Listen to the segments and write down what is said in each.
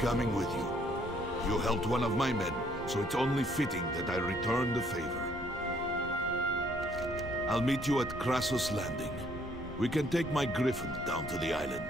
coming with you. You helped one of my men, so it's only fitting that I return the favor. I'll meet you at Krasus' Landing. We can take my griffin down to the island.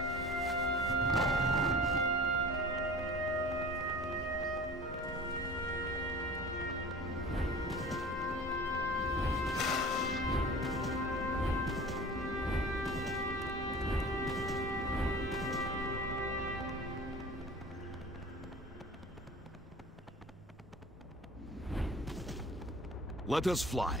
Let us fly.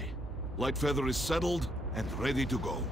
Lightfeather is settled and ready to go.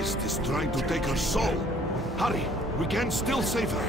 Beast is trying to take her soul. Hurry, we can still save her.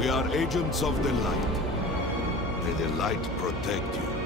We are agents of the light. May the light protect you.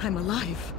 I'm alive.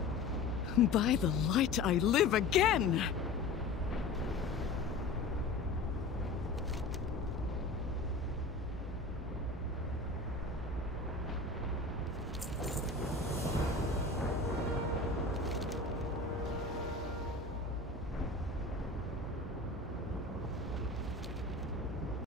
By the light, I live again!